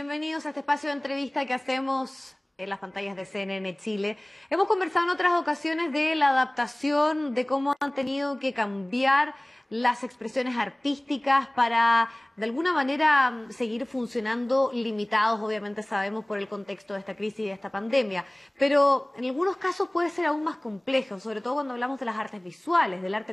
Bienvenidos a este espacio de entrevista que hacemos en las pantallas de CNN Chile. Hemos conversado en otras ocasiones de la adaptación, de cómo han tenido que cambiar las expresiones artísticas para de alguna manera seguir funcionando limitados, obviamente sabemos por el contexto de esta crisis y de esta pandemia, pero en algunos casos puede ser aún más complejo, sobre todo cuando hablamos de las artes visuales, del arte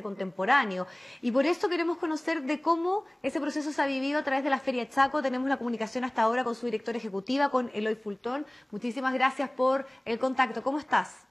contemporáneo, y por eso queremos conocer de cómo ese proceso se ha vivido a través de la Feria Chaco. Tenemos la comunicación hasta ahora con su directora ejecutiva, con Eloy Fultón. Muchísimas gracias por el contacto. ¿Cómo estás?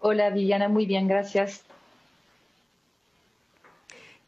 Hola Viviana, muy bien, gracias.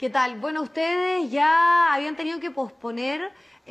¿Qué tal? Bueno, ustedes ya habían tenido que posponer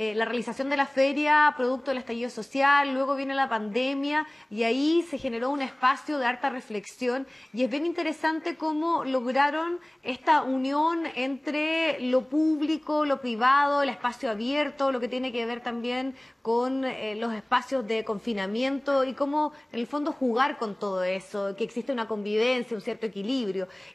eh, la realización de la feria producto del estallido social, luego viene la pandemia y ahí se generó un espacio de harta reflexión y es bien interesante cómo lograron esta unión entre lo público, lo privado, el espacio abierto, lo que tiene que ver también con eh, los espacios de confinamiento y cómo en el fondo jugar con todo eso, que existe una convivencia, un cierto equilibrio.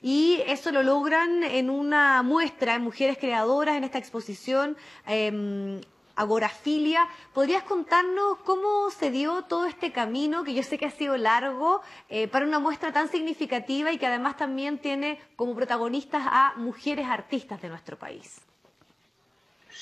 Y eso lo logran en una muestra en mujeres creadoras en esta exposición. Em, agorafilia. ¿Podrías contarnos cómo se dio todo este camino, que yo sé que ha sido largo, eh, para una muestra tan significativa y que además también tiene como protagonistas a mujeres artistas de nuestro país?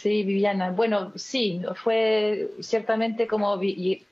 Sí, Viviana. Bueno, sí, fue ciertamente como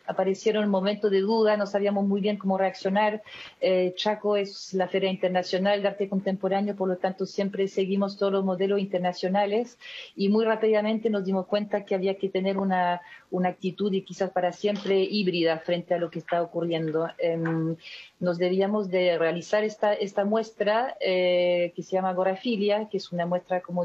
aparecieron momentos de duda, no sabíamos muy bien cómo reaccionar. Eh, Chaco es la Feria Internacional de Arte Contemporáneo, por lo tanto siempre seguimos todos los modelos internacionales y muy rápidamente nos dimos cuenta que había que tener una, una actitud y quizás para siempre híbrida frente a lo que está ocurriendo. Em, nos debíamos de realizar esta, esta muestra eh, que se llama Agorafilia, que es una muestra, como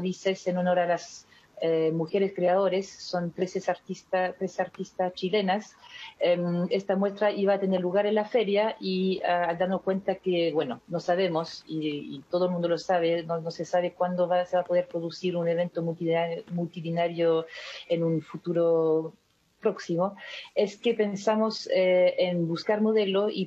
dices, en honor a las eh, mujeres creadores, son 13 artistas, artistas chilenas. Em, esta muestra iba a tener lugar en la feria y uh, al darnos cuenta que, bueno, no sabemos, y, todo el mundo lo sabe, no, se sabe cuándo va, se va a poder producir un evento multidinario, en un futuro próximo, es que pensamos eh, en buscar modelos y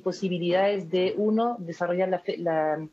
posibilidades de, uno, desarrollar la, la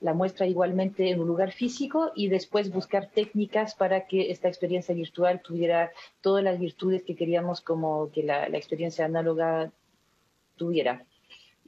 la muestra igualmente en un lugar físico y después buscar técnicas para que esta experiencia virtual tuviera todas las virtudes que queríamos como que la, experiencia análoga tuviera.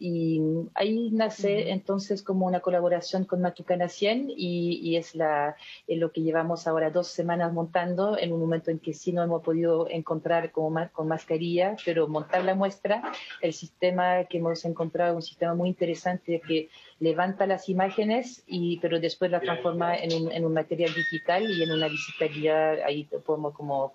Y ahí nace entonces como una colaboración con Matucana 100 y, y es la, lo que llevamos ahora dos semanas montando en un momento en que sí no hemos podido encontrar como con mascarilla, pero montar la muestra, el sistema que hemos encontrado, un sistema muy interesante que levanta las imágenes, y, pero después la transforma en un, en un material digital y en una visitabilidad, ahí te, podemos, como,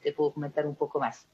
te puedo comentar un poco más.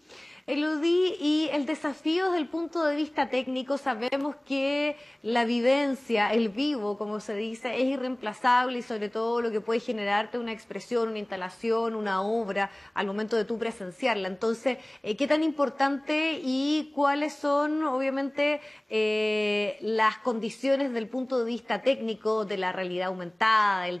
Eludí, y el desafío desde el punto de vista técnico, sabemos que la vivencia, el vivo, como se dice, es irreemplazable y sobre todo lo que puede generarte una expresión, una instalación, una obra al momento de tu presenciarla. Entonces, eh, ¿qué tan importante y cuáles son, obviamente, eh, las condiciones del punto de vista técnico de la realidad aumentada, el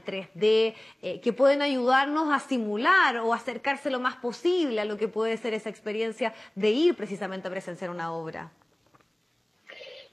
3D, eh, que pueden ayudarnos a simular o acercarse lo más posible a lo que puede ser esa experiencia de ir precisamente a presenciar una obra?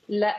La,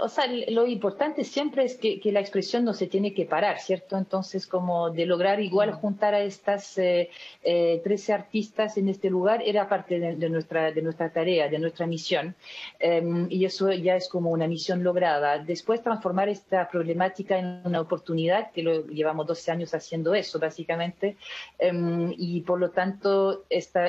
o sea, lo importante siempre es que, la expresión no se tiene que parar, ¿cierto? Entonces, como de lograr igual juntar a estas eh, eh, 13 artistas en este lugar era parte de, nuestra, de nuestra tarea, de nuestra misión. Em, y eso ya es como una misión lograda. Después, transformar esta problemática en una oportunidad, que lo llevamos 12 años haciendo eso, básicamente. Em, y por lo tanto, esta,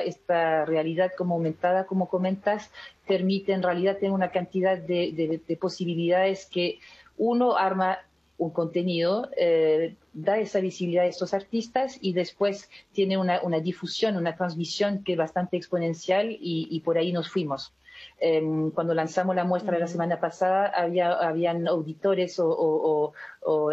esta realidad como aumentada, como comentas, permite en realidad tener una cantidad de, posibilidades que uno arma un contenido, eh, da esa visibilidad a estos artistas y después tiene una, difusión, una transmisión que es bastante exponencial y, por ahí nos fuimos. Em, cuando lanzamos la muestra de la semana pasada, había, habían auditores o, o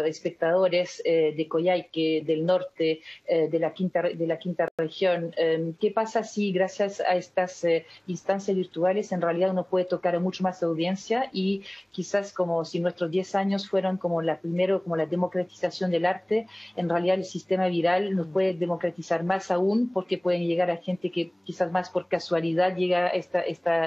espectadores eh, de Coyhaique, del norte, eh, de, la quinta, de la quinta región. Em, ¿Qué pasa si gracias a estas eh, instancias virtuales en realidad uno puede tocar a mucho más audiencia y quizás como si nuestros 10 años fueron como la primero, como la democratización del arte, en realidad el sistema viral nos puede democratizar más aún porque pueden llegar a gente que quizás más por casualidad llega a esta, esta,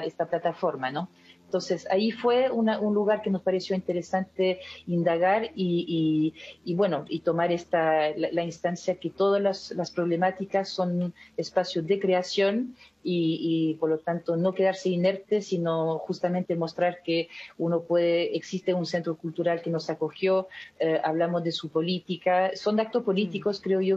esta plataforma, ¿no? Entonces, ahí fue un lugar que nos pareció interesante indagar y, bueno, y tomar esta, la, instancia que todas las, las, problemáticas son espacios de creación y, por lo tanto no quedarse inerte, sino justamente mostrar que uno puede, existe un centro cultural que nos acogió, eh, hablamos de su política, son actos políticos, mm. creo yo,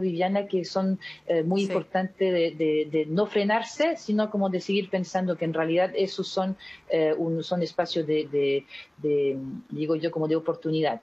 Viviana, que son eh, muy importantes de, no frenarse, sino como de seguir pensando que en realidad esos son, eh, son espacios de, digo yo, como de oportunidad.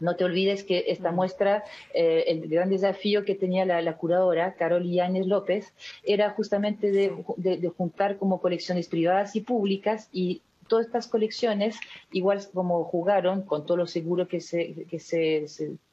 No te olvides que esta mm. muestra, eh, el gran desafío que tenía la, curadora, Carol Yáñez López, era justamente de, juntar como colecciones privadas y públicas y todas estas colecciones, igual como jugaron con todo lo seguro que se, que se,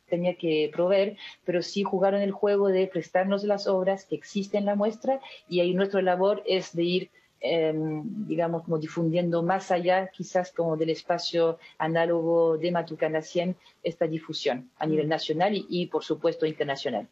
tenía que proveer, pero sí jugaron el juego de prestarnos las obras que existen en la muestra y ahí nuestra labor es de ir Em, digamos, como difundiendo más allá quizás como del espacio análogo de Matucana 100 esta difusión a nivel mm. nacional y por supuesto internacional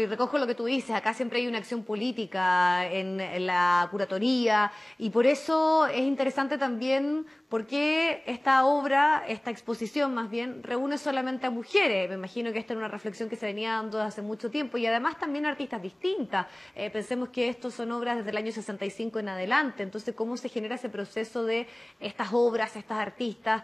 y recojo lo que tú dices, acá siempre hay una acción política en, la curatoría y por eso es interesante también por qué esta obra, esta exposición más bien, reúne solamente a mujeres. Me imagino que esta es una reflexión que se venía dando hace mucho tiempo y además también artistas distintas. Eh, pensemos que estos son obras desde el año 65 en adelante, entonces cómo se genera ese proceso de estas obras, estas artistas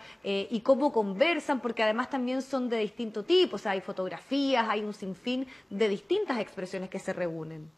eh, y cómo conversan, porque además también son de distinto tipo, o sea, hay fotografías, hay un sinfín de distintos expresiones que se reúnen.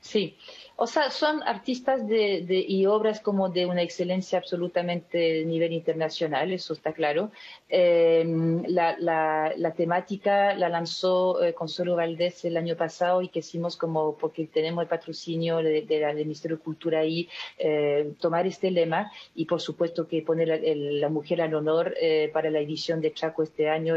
Sí, o sea, son artistas de, y obras como de una excelencia absolutamente de nivel internacional, eso está claro. Em, la, temática la lanzó eh, Consuelo Valdés el año pasado y que hicimos como, porque tenemos el patrocinio del Ministerio de Cultura ahí, eh, tomar este lema y por supuesto que poner la mujer al honor eh, para la edición de Chaco este año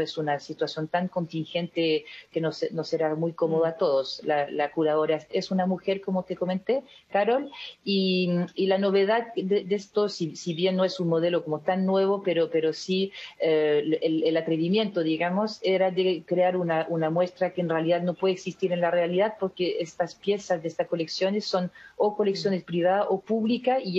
es una situación tan contingente que no será muy cómoda a todos. La, la curadora es una mujer, como te comenté, Carol, y, la novedad de, esto, si, bien no es un modelo como tan nuevo, pero, pero sí eh, el, atrevimiento, digamos, era de crear una, muestra que en realidad no puede existir en la realidad porque estas piezas de esta colección son o colecciones privadas o públicas y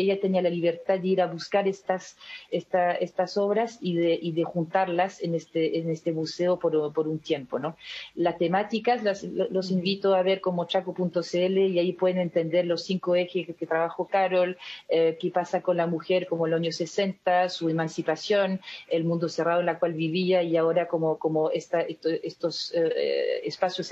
ella tenía la libertad de ir a buscar estas, estas obras y de, de juntarlas en este, en este museo por, un tiempo. ¿no? Las temáticas los invito a ver como chaco.cl y ahí pueden entender los cinco ejes que, trabajó Carol, eh, qué pasa con la mujer como en los años 60, su emancipación, el mundo cerrado en el cual vivía y ahora como, como esta, estos eh, espacios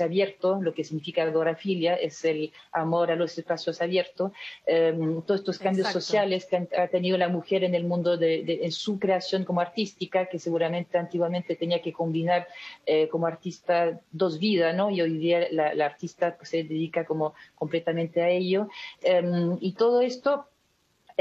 abiertos, lo que significa adorafilia, es el amor a los espacios abiertos, em, todos estos cambios sociales que ha tenido la mujer en el mundo de, en su creación como artística, que seguramente antiguamente tenía que combinar eh, como artista dos vidas, ¿no? Y hoy día la, la artista se dedica como completamente a ello Em, y todo esto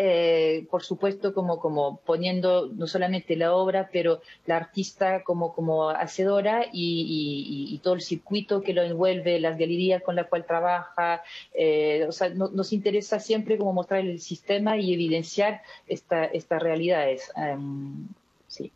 eh, por supuesto, como, como poniendo no solamente la obra, pero la artista como, como hacedora y, todo el circuito que lo envuelve, las galerías con la cual trabaja. Eh, o sea, nos interesa siempre como mostrar el sistema y evidenciar esta, estas realidades. Em, sí.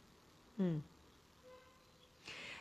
Mm.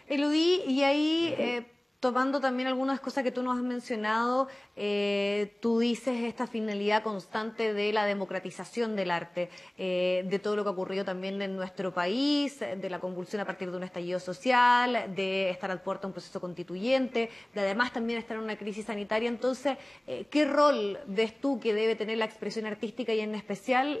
Eludí, y ahí, eh, tomando también algunas cosas que tú nos has mencionado, eh, tú dices esta finalidad constante de la democratización del arte, eh, de todo lo que ha ocurrido también en nuestro país, de la convulsión a partir de un estallido social, de estar al puerto de un proceso constituyente, de además también estar en una crisis sanitaria. Entonces, eh, ¿qué rol ves tú que debe tener la expresión artística y en especial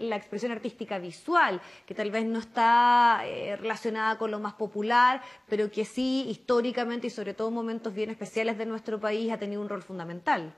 la expresión artística visual, que tal vez no está relacionada con lo más popular, pero que sí históricamente y sobre todo en momentos bien especiales de nuestro país ha tenido un rol fundamental?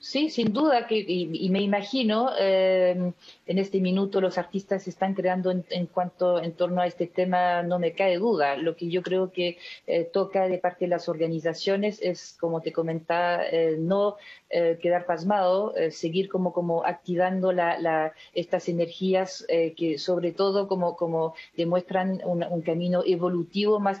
Sí, sin duda, que, y, me imagino, eh, en este minuto los artistas están creando en, cuanto en torno a este tema, no me cae duda. Lo que yo creo que eh, toca de parte de las organizaciones es, como te comentaba, eh, no quedar pasmado, seguir como, como activando la, estas energías que sobre todo como, como demuestran un, camino evolutivo más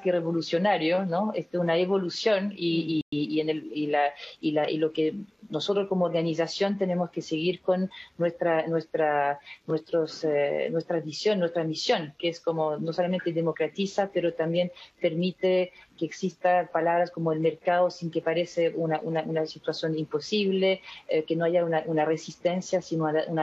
que revolucionario, ¿no? Este, una evolución y, y, en el, y, la, y, la, y lo que nosotros como organización tenemos que seguir con nuestra, nuestra, nuestros, eh, nuestra visión, nuestra misión, que es como no solamente democratiza, pero también permite que exista palabras como el mercado sin que parece una, una, situación imposible, eh, que no haya una, una, resistencia, sino una,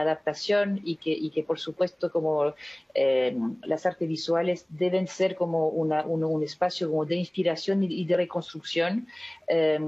adaptación y que, y que por supuesto como eh, las artes visuales deben ser como un espacio como de inspiración y de reconstrucción, eh,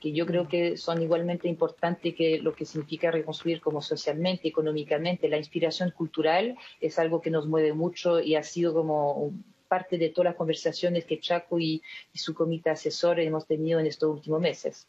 que yo creo que son igualmente importantes que lo que significa reconstruir como socialmente, económicamente. La inspiración cultural es algo que nos mueve mucho y ha sido como parte de todas las conversaciones que Chaco y, su comité asesor hemos tenido en estos últimos meses.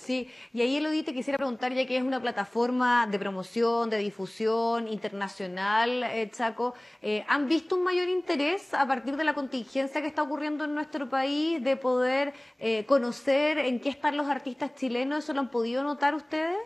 Sí, y ahí Elodie te quisiera preguntar, ya que es una plataforma de promoción, de difusión internacional, eh, Chaco, eh, ¿han visto un mayor interés a partir de la contingencia que está ocurriendo en nuestro país de poder eh, conocer en qué están los artistas chilenos? ¿Eso lo han podido notar ustedes?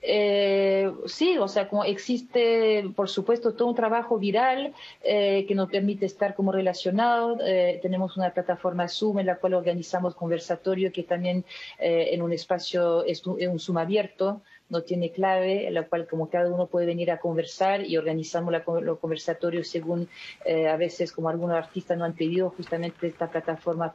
Eh, sí, o sea, como existe, por supuesto, todo un trabajo viral eh, que nos permite estar como relacionados. Eh, tenemos una plataforma Zoom en la cual organizamos conversatorio que también en un espacio, es un Zoom abierto no tiene clave, en la cual como cada uno puede venir a conversar y organizamos los conversatorios según eh, a veces como algunos artistas nos han pedido justamente esta plataforma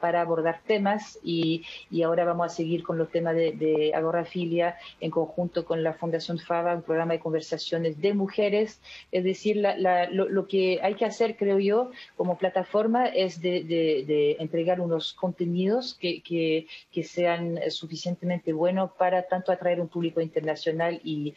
para abordar temas y, y ahora vamos a seguir con los temas de, de, agorafilia en conjunto con la Fundación FABA, un programa de conversaciones de mujeres, es decir, lo, que hay que hacer creo yo como plataforma es de, entregar unos contenidos que, que sean suficientemente buenos para tanto atraer un público internacional y,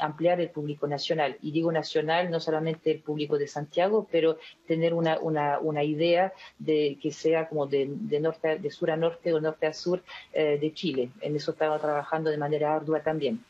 ampliar el público nacional. Y digo nacional, no solamente el público de Santiago, pero tener una, una, idea de que sea como de, norte, de sur a norte o norte a sur eh, de Chile. En eso estaba trabajando de manera ardua también.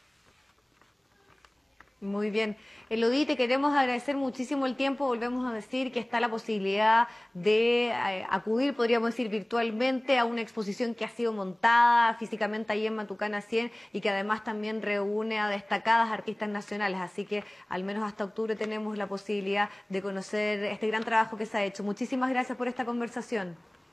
Muy bien. Elodie, te queremos agradecer muchísimo el tiempo. Volvemos a decir que está la posibilidad de eh, acudir, podríamos decir, virtualmente a una exposición que ha sido montada físicamente ahí en Matucana 100 y que además también reúne a destacadas artistas nacionales. Así que al menos hasta octubre tenemos la posibilidad de conocer este gran trabajo que se ha hecho. Muchísimas gracias por esta conversación.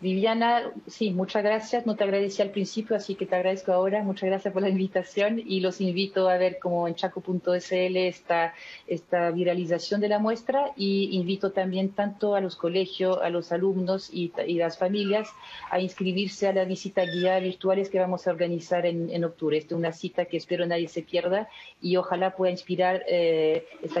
Viviana, sí, muchas gracias. No te agradecí al principio, así que te agradezco ahora. Muchas gracias por la invitación y los invito a ver como en chaco.sl está esta viralización de la muestra y invito también tanto a los colegios, a los alumnos y, las familias a inscribirse a la visita guía virtuales que vamos a organizar en, octubre. Esta es una cita que espero nadie se pierda y ojalá pueda inspirar eh, esta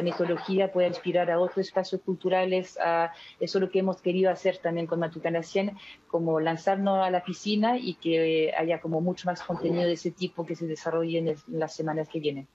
metodología, pueda inspirar a otros espacios culturales, a eso es lo que hemos querido hacer también con Matucana 100 como lanzarnos a la piscina y que haya como mucho más contenido de ese tipo que se desarrolle en, las semanas que vienen.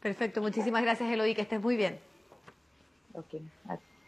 Perfecto, muchísimas gracias Eloy, que estés muy bien. Ok,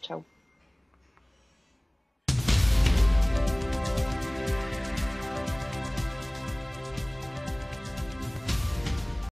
chao.